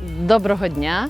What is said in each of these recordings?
Доброго дня!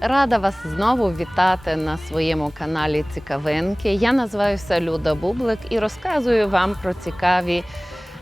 Рада вас знову вітати на своєму каналі Цікавинки. Я називаюся Люда Бублик і розказую вам про цікаві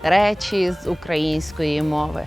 речі з української мови.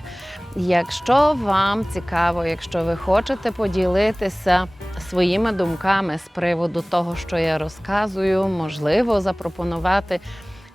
Якщо вам цікаво, якщо ви хочете поділитися своїми думками з приводу того, що я розказую, можливо, запропонувати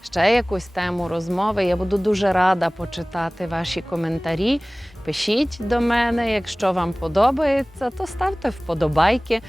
ще якусь тему розмови, я буду дуже рада почитати ваші коментарі. Пишіть до мене, якщо вам подобається, то ставте вподобайки.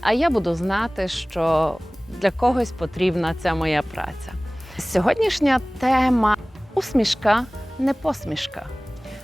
А я буду знати, що для когось потрібна ця моя праця. Сьогоднішня тема усмішка, не посмішка.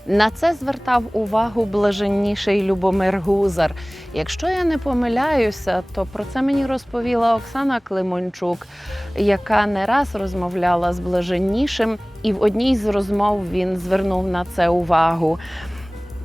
На це звертав увагу блаженніший Любомир Гузар. Якщо я не помиляюся, то про це мені розповіла Оксана Климончук, яка не раз розмовляла з блаженнішим, і в одній з розмов він звернув на це увагу.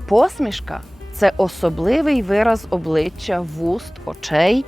Посмішка це особливий вираз обличчя, вуст, очей,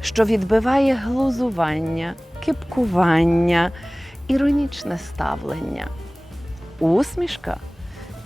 що відбиває глузування, кипкування, іронічне ставлення. Усмішка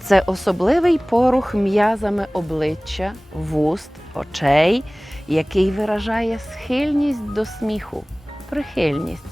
це особливий порух м'язами обличчя, вуст, очей, який виражає схильність до сміху, прихильність.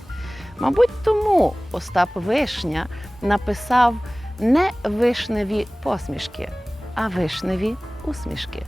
Мабуть, тому Остап Вишня написав не вишневі посмішки, а вишневі усмішки.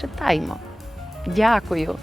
Читаймо. Дякую.